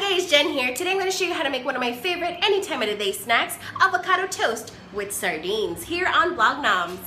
guys, Jen here. Today I'm going to show you how to make one of my favorite any time of the day snacks, avocado toast with sardines here on Vlog Noms.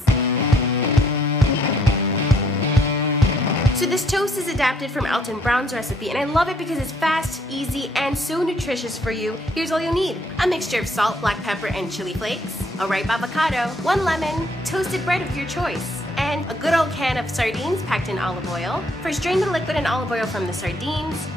So this toast is adapted from Alton Brown's recipe and I love it because it's fast, easy, and so nutritious for you. Here's all you'll need. A mixture of salt, black pepper, and chili flakes, a ripe avocado, one lemon, toasted bread of your choice, and a good old can of sardines packed in olive oil. First drain the liquid and olive oil from the sardines,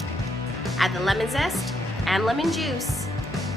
Add the lemon zest and lemon juice.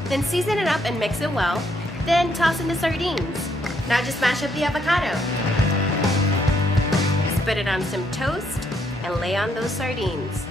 Then season it up and mix it well. Then toss in the sardines. Now just mash up the avocado. Spread it on some toast and lay on those sardines.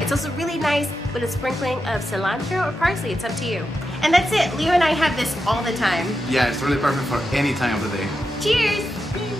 It's also really nice with a sprinkling of cilantro or parsley, it's up to you. And that's it, Leo and I have this all the time. Yeah, it's really perfect for any time of the day. Cheers!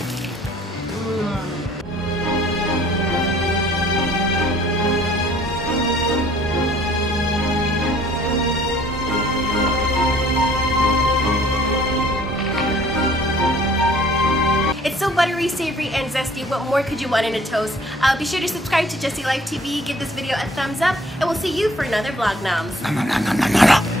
So buttery, savory, and zesty. What more could you want in a toast? Uh, be sure to subscribe to Just Eat Life TV, give this video a thumbs up, and we'll see you for another Vlog Noms.